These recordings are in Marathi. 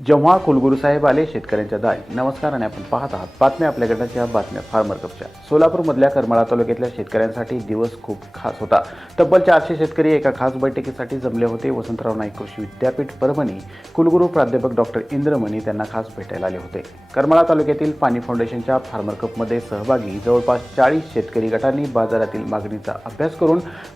जेव्हा कुलगुरू साहेब आले शेतकऱ्यांच्या दारी. नमस्कार आणि आपण पाहत आहात बातम्या आपल्या गटाच्या बातम्या फार्मर कपच्या सोलापूरमधल्या करमाळा तालुक्यातल्या शेतकऱ्यांसाठी दिवस खूप खास होता. तब्बल चारशे शेतकरी एका खास बैठकीसाठी जमले होते. वसंतराव नाईक कृषी विद्यापीठ परभणी कुलगुरू प्राध्यापक डॉक्टर इंद्रमणी त्यांना खास भेटायला आले होते. करमाळा तालुक्यातील पाणी फाउंडेशनच्या फार्मर कपमध्ये सहभागी जवळपास चाळीस शेतकरी गटांनी बाजारातील मागणीचा अभ्यास करून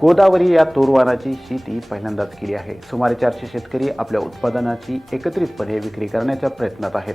गोदावरी या तोरवानाची शेती पहिल्यांदाच केली आहे. सुमारे चारशे शेतकरी आपल्या उत्पादनाची एकत्रितपणे विक्री करण्याच्या प्रयत्नात आहेत.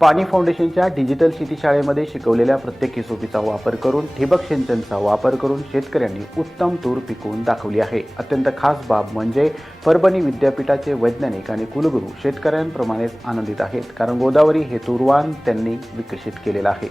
पाणी फाउंडेशनच्या डिजिटल शेती शाळेमध्ये शिकवलेल्या प्रत्येक हिसोबीचा वापर करून ठिबक सिंचनचा वापर करून शेतकऱ्यांनी उत्तम तूर पिकवून दाखवली आहे. अत्यंत खास बाब म्हणजे परभणी विद्यापीठाचे वैज्ञानिक आणि कुलगुरू शेतकऱ्यांप्रमाणेच आनंदित आहेत कारण गोदावरी हे तूरवान त्यांनी विकसित केलेलं आहे.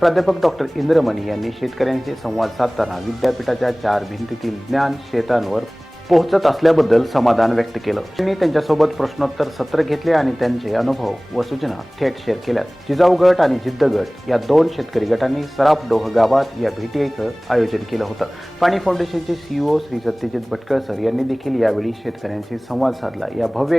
प्राध्यापक डॉक्टर इंद्रमणी यांनी शेतकऱ्यांशी संवाद साधताना विद्यापीठाच्या चार भिंतीतील ज्ञान शेतांवर पोहोचत असल्याबद्दल समाधान व्यक्त केलं. त्यांनी त्यांच्यासोबत प्रश्नोत्तर सत्र घेतले आणि त्यांचे अनुभव व सूचना थेट शेअर केल्या जिजाऊ गट आणि जिद्द गट या दोन शेतकरी गटांनी सराफडोह गावात या भेटीचं आयोजन केलं होतं. पाणी फाउंडेशनचे सीईओ श्री सत्यजित भटकळ सर यांनी देखील यावेळी शेतकऱ्यांशी संवाद साधला. या भव्य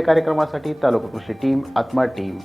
कार्यक्रमासाठी तालुका कृषी टीम आत्मा टीम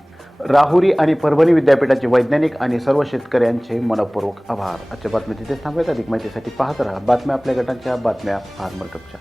राहुरी आणि परभणी विद्यापीठाचे वैज्ञानिक आणि सर्व शेतकऱ्यांचे मनपूर्वक आभार. आजच्या बातम्या तिथे थांबआहेत अधिक माहितीसाठी पाहत राहा. बातम्या आपल्या गटांच्या बातम्या फार्मर कपच्या